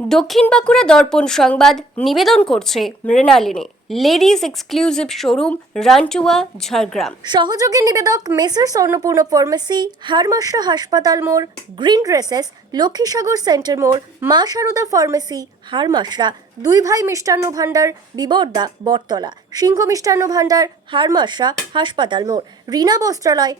দক্ষিণ বাঁকুড়া দর্পণ সংবাদ নিবেদন করছে Mrinalini. Ladies exclusive showroom Rantua, Jhargram. সহযোগী নিবেদক মেসার্স অন্নপূর্ণ ফার্মেসি হারমাশরা হাসপাতাল মোড়, গ্রিন ড্রেসেস, লক্ষ্মীসাগর সেন্টার মোড়, মা সারদা ফার্মেসি হারমাশরা দুই ভাই মিষ্টান্ন ভাণ্ডার, বিবর্দা, বটতলা। সিংহ মিষ্টান্ন ভাণ্ডার হারমাশরা হাসপাতাল মোড়। রিনা বস্ত্রালয়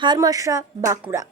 হারমাশরা বাঁকুড়া।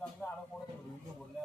আরও করে দেবো। বললে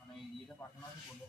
মানে ইয়েটা পাঠানো আছে বললে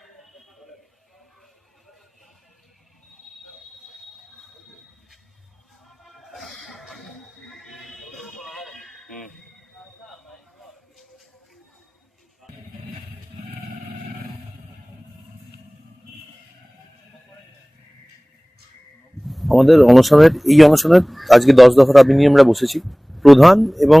আমাদের অনশনের, এই অনশনের আজকে দশ দফা দাবি নিয়ে আমরা বসেছি। প্রধান এবং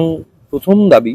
প্রথম দাবি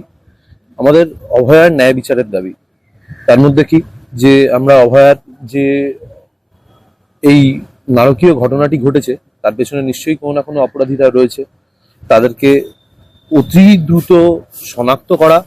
আমাদের অভয়ার ন্যায় বিচারের দাবি। তার মধ্যে কি? যে আমরা অভয়ার যে এই নারকীয় ঘটনাটি ঘটেছে, তার পেছনে নিশ্চয়ই কোনো না কোনো অপরাধীরা রয়েছে। তাদেরকে অতি দ্রুত শনাক্ত করা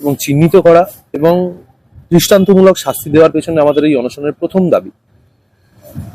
এবং চিহ্নিত করা এবং দৃষ্টান্তমূলক শাস্তি দেওয়ার পেছনে আমাদের এই অনশনের প্রথম দাবি।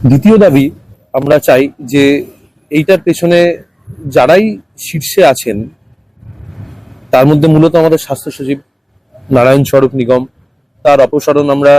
দ্বিতীয় দাবি আমরা চাই যে এইটার পেছনে যারাই শীর্ষে আছেন, তার মধ্যে মূলত আমাদের স্বাস্থ্য সচিব নারায়ণ স্বরূপ নিগম, তার অপসারণ আমরা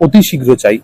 অতি শীঘ্র চাই।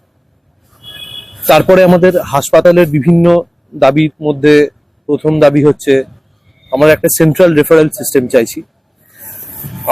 তারপরে আমাদের হাসপাতালের বিভিন্ন দাবির মধ্যে প্রথম দাবি হচ্ছে, আমরা একটা সেন্ট্রাল রেফারেল সিস্টেম চাইছি।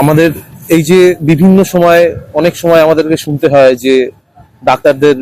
আমাদের এই যে বিভিন্ন সময়, অনেক সময় আমাদেরকে শুনতে হয় যে ডাক্তারদের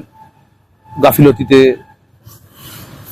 গাফিলতিতে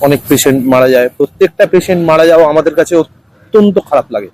অনেক পেশেন্ট মারা যায়। প্রত্যেকটা পেশেন্ট মারা যাওয়া আমাদের কাছে অত্যন্ত খারাপ লাগে।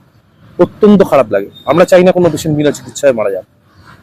অত্যন্ত খারাপ লাগে। আমরা চাই না কোনো পেশেন্ট বিনা চিকিৎসায় মারা যাক।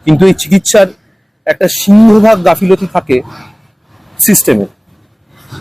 কিন্তু এই চিকিৎসার একটা সিংহভাগ গাফিলতি থাকে সিস্টেমে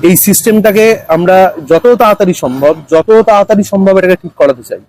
এই সিস্টেমটাকে আমরা যত তাড়াতাড়ি সম্ভব, যত তাড়াতাড়ি সম্ভব এটাকে ঠিক করাতে চাই।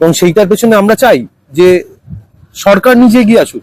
এবং সেইটার পেছনে আমরা চাই যে সরকার নিজে এগিয়ে আসুক।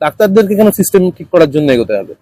ডাক্তারদেরকে কেন সিস্টেম ঠিক করার জন্য এগোতে হবে?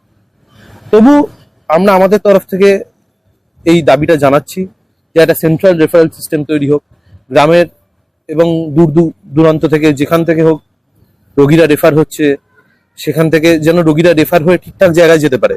তবু আমরা আমাদের তরফ থেকে এই দাবিটা জানাচ্ছি যে একটা সেন্ট্রাল রেফারেল সিস্টেম তৈরি হোক গ্রামের এবং দূর দূর দূরান্ত থেকে যেখান থেকে হোক রোগীরা রেফার হচ্ছে সেখান থেকে যেন রোগীরা রেফার হয়ে ঠিকঠাক জায়গায় যেতে পারে।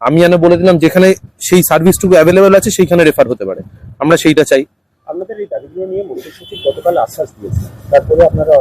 আমি যেন বলে দিলাম যেখানে সেই সার্ভিসটুকু অ্যাভেলেবেল আছে সেইখানে রেফার হতে পারে। আমরা সেইটা চাই। আপনাদের এই দাবিগুলো নিয়ে মুখ্য সচিব গতকাল আশ্বাস দিয়েছেন। তারপরে আপনারা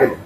গেলেন।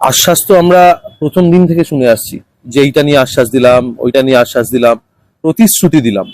আশ্বাস তো আমরা প্রথম দিন থেকে শুনে আসছি যে এইটা নিয়ে আশ্বাস দিলাম ওইটা নিয়ে আশ্বাস দিলাম প্রতিশ্রুতি দিলাম।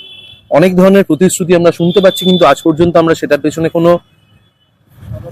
অনেক ধরনের প্রতিশ্রুতি আমরা শুনতে পাচ্ছি, কিন্তু আজ পর্যন্ত আমরা সেটার পেছনে কোনো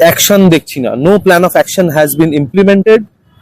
অ্যাকশন দেখছি না। No plan of action has been implemented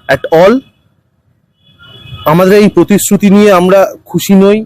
at all আমাদের এই প্রতিশ্রুতি নিয়ে আমরা খুশি নই।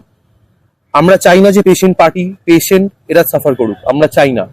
আমরা চাই না যে পেশেন্ট পার্টি পেশেন্ট এরা সাফার করুক। আমরা চাই না।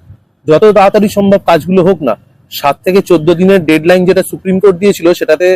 যত তাড়াতাড়ি সম্ভব কাজগুলো হোক না, সাত থেকে চোদ্দ দিনের ডেডলাইন যেটা সুপ্রিম কোর্ট দিয়েছিল, সেটাতে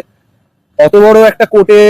অত বড় একটা কোর্টে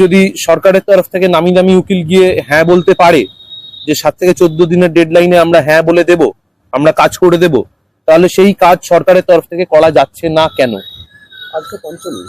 যদি সরকারের তরফ থেকে নামি দামি উকিল গিয়ে হ্যাঁ বলতে পারে যে সাত থেকে চোদ্দ দিনের ডেডলাইনে আমরা হ্যাঁ বলে দেব আমরা কাজ করে দেব তাহলে সেই কাজ সরকারের তরফ থেকে করা যাচ্ছে না কেন? আজকে পঞ্চমী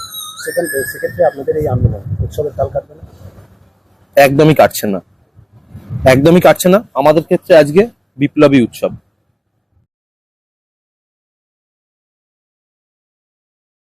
সেক্ষেত্রে আপনাদের এই আন্দোলন উৎসবের তাল কাটবে না? একদমই কাটছে না। একদমই কাটছে না। আমাদের ক্ষেত্রে আজকে বিপ্লবী উৎসব।